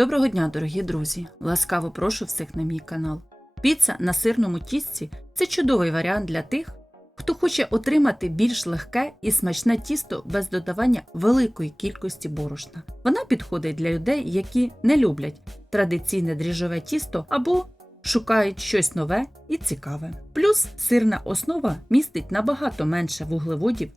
Доброго дня, дорогі друзі! Ласкаво прошу всіх на мій канал. Піца на сирному тісті це чудовий варіант для тих, хто хоче отримати більш легке і смачне тісто без додавання великої кількості борошна. Вона підходить для людей, які не люблять традиційне дріжджове тісто або шукають щось нове і цікаве. Плюс сирна основа містить набагато менше вуглеводів,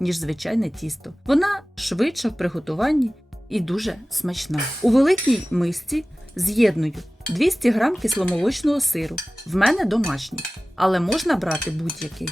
ніж звичайне тісто. Вона швидша в приготуванні і дуже смачна. У великій мисці з'єдную 200 г кисломолочного сиру. В мене домашній, але можна брати будь-який.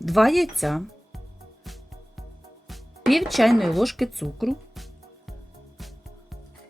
2 яйця, пів чайної ложки цукру,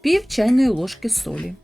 пів чайної ложки солі.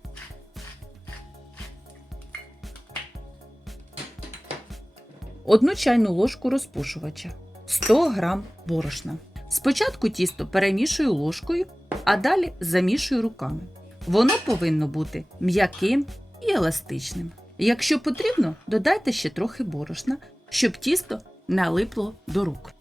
Одну чайну ложку розпушувача, 100 г борошна. Спочатку тісто перемішую ложкою, а далі замішую руками. Воно повинно бути м'яким і еластичним. Якщо потрібно, додайте ще трохи борошна, щоб тісто налипло до рук.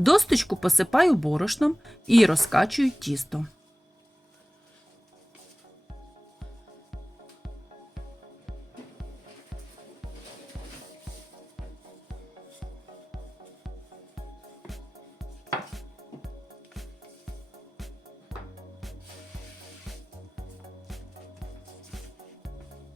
Досточку посипаю борошном і розкачую тісто.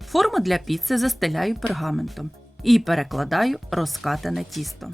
Форму для піци застеляю пергаментом і перекладаю розкатане тісто.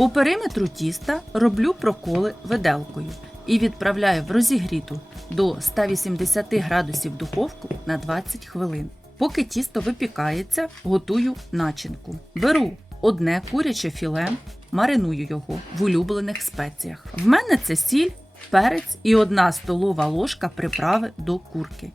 По периметру тіста роблю проколи виделкою і відправляю в розігріту до 180 градусів духовку на 20 хвилин. Поки тісто випікається, готую начинку. Беру одне куряче філе, мариную його в улюблених спеціях. В мене це сіль, перець і одна столова ложка приправи до курки.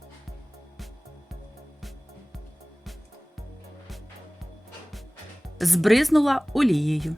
Збризнула олією.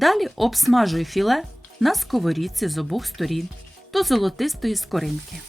Далі обсмажую філе на сковорідці з обох сторін до золотистої скоринки.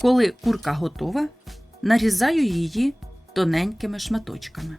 Коли курка готова, нарізаю її тоненькими шматочками.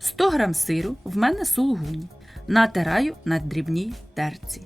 «100 грам сиру в мене сулугуні. Натираю на дрібній терці.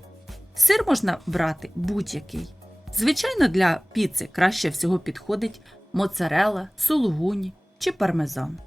Сир можна брати будь-який. Звичайно, для піци краще всього підходить моцарела, сулугуні чи пармезан.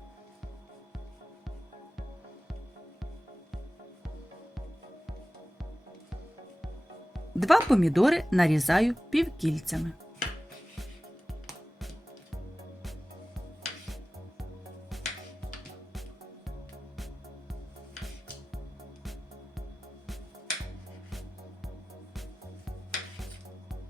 Два помідори нарізаю півкільцями.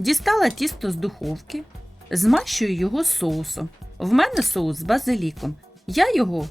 Дістала тісто з духовки, змащую його соусом. В мене соус з базиліком. Я його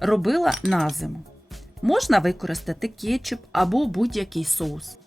робила на зиму. Можна використати кетчуп або будь-який соус.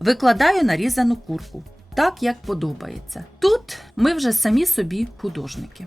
Викладаю нарізану курку, так як подобається. Тут ми вже самі собі художники.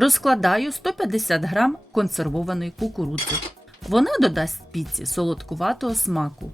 Розкладаю 150 г консервованої кукурудзи. Вона додасть піці солодкуватого смаку.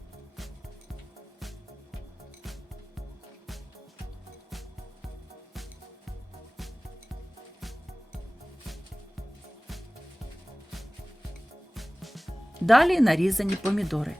Далі нарізані помідори.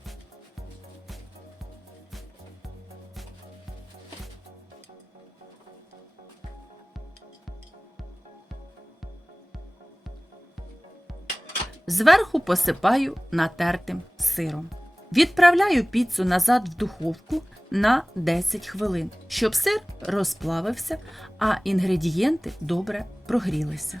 Зверху посипаю натертим сиром. Відправляю піцу назад в духовку на 10 хвилин, щоб сир розплавився, а інгредієнти добре прогрілися.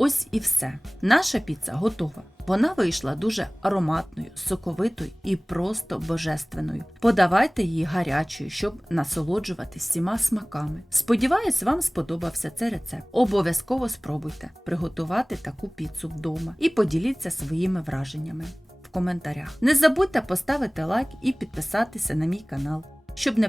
Ось і все. Наша піца готова. Вона вийшла дуже ароматною, соковитою і просто божественною. Подавайте її гарячою, щоб насолоджуватись всіма смаками. Сподіваюсь, вам сподобався цей рецепт. Обов'язково спробуйте приготувати таку піцу вдома і поділіться своїми враженнями в коментарях. Не забудьте поставити лайк і підписатися на мій канал, щоб не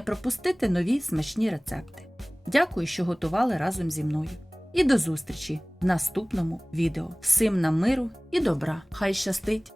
пропустити нові смачні рецепти. Дякую, що готували разом зі мною. І до зустрічі в наступному відео. Всім нам миру і добра! Хай щастить!